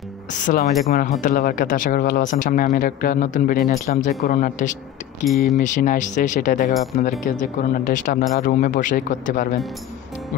আসসালামু আলাইকুম রহমতুল্লাহ বরকাত আশা করি ভালো আছেন। সামনে আমি একটা নতুন ভিডিও নিয়ে আসলাম যে করোনা টেস্ট কি মেশিন আসছে সেটাই দেখাবো আপনাদেরকে। যে করোনা টেস্ট আপনারা রুমে বসেই করতে পারবেন।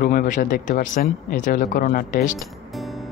রুমে বসে দেখতে পাচ্ছেন এই যে হলো করোনা টেস্ট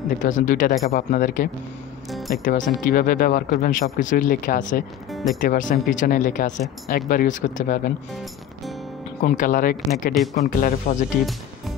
দেখতে পাচ্ছেন, দুইটা দেখাবো আপনাদেরকে। দেখতে পাচ্ছেন, কীভাবে ব্যবহার করবেন সব কিছুই লেখা আছে। দেখতে পাচ্ছেন, পিছনে লেখা আছে। একবার ইউজ করতে পারবেন। কোন কালারে নেগেটিভ কোন কালারে পজিটিভ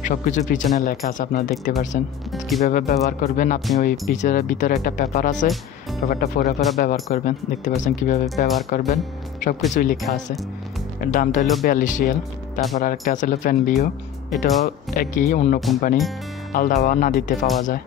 সব কিছু পিছনে লেখা আছে, আপনারা দেখতে পাচ্ছেন কীভাবে ব্যবহার করবেন, আপনি ওই পিছনের ভিতরে একটা পেপার আছে পেপারটা পরে পরে ব্যবহার করবেন। দেখতে পাচ্ছেন কীভাবে ব্যবহার করবেন সব কিছুই লেখা আছে। এর দামটা হলো বিয়াল্লিশ রিয়াল, তারপর আরেকটা আছে হলো ফ্যান বিও এটাও একই, অন্য কোম্পানি আলাদা না দিতে পাওয়া যায়।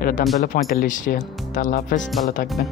এটার দামটা হলো পঁয়তাল্লিশ রিয়াল। তা হাফেজ, ভালো থাকবেন।